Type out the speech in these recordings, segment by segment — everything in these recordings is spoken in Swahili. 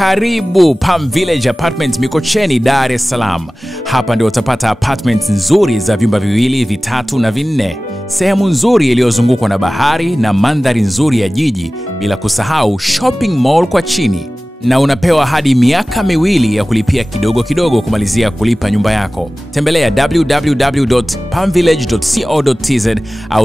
Karibu Palm Village Apartments Mikocheni, Dar es Salaam. Hapa ndio utapata apartments nzuri za vyumba viwili, vitatu na vinne, sehemu nzuri iliyozungukwa na bahari na mandhari nzuri ya jiji, bila kusahau shopping mall kwa chini, na unapewa hadi miaka miwili ya kulipia kidogo kidogo kumalizia kulipa nyumba yako. Tembelea www.palmvillage.co.tz au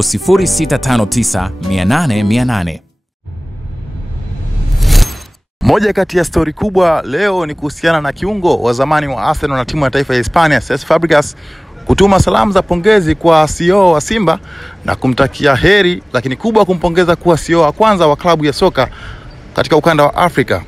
0659 800 800. Moja kati ya stori kubwa leo ni kuhusiana na kiungo wa zamani wa Arsenal na timu ya taifa ya Hispania Cesc Fabregas kutuma salamu za pongezi kwa CEO wa Simba na kumtakia heri, lakini kubwa kumpongeza kuwa CEO wa kwanza wa klabu ya soka katika ukanda wa Afrika.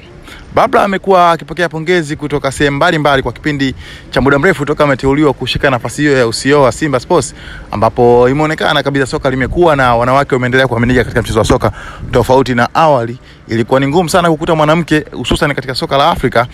Babla amekuwa akipokea pongezi kutoka sehemu mbalimbali kwa kipindi cha muda mrefu toka ameteuliwa kushika nafasi hiyo ya usio wa Simba Sports, ambapo imeonekana kabisa soka limekuwa na wanawake wameendelea kuaminika katika mchezo wa soka, tofauti na awali. Ilikuwa ni ngumu sana kukuta mwanamke hususan katika soka la Afrika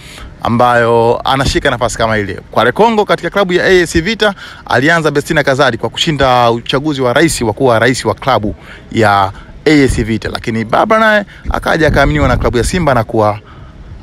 ambayo anashika nafasi kama ile. Kwa Kongo katika klabu ya AS Vita alianza Bestina Kazadi kwa kushinda uchaguzi wa rais wa kuwa rais wa klabu ya AS Vita, lakini Babla naye akaja akaaminiwa na klabu ya Simba na kuwa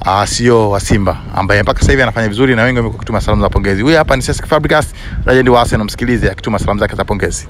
uh, CEO wa Simba ambaye mpaka sasa hivi anafanya vizuri na wengi wamekuwa salamu za pongezi. Huyu hapa ni Cesc Fabregas, legend wa Arsenal, msikilize akituma salamu zake za pongezi.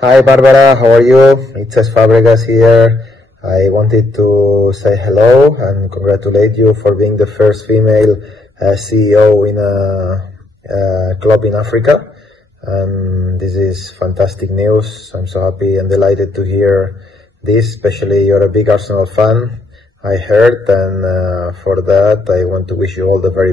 Hi Barbara, how are you? It's Cesc Fabregas here. I wanted to say hello and congratulate you for being the first female uh, CEO in a, a club in Africa. And this is fantastic news. I'm so happy and delighted to hear this, especially you're a big Arsenal fan. I heard, and uh, for that, I want to wish you all the very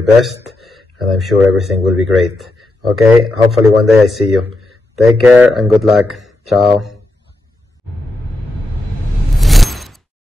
best, and I'm sure everything will be great. Okay, hopefully one day I see you. Take care and good luck. Ciao.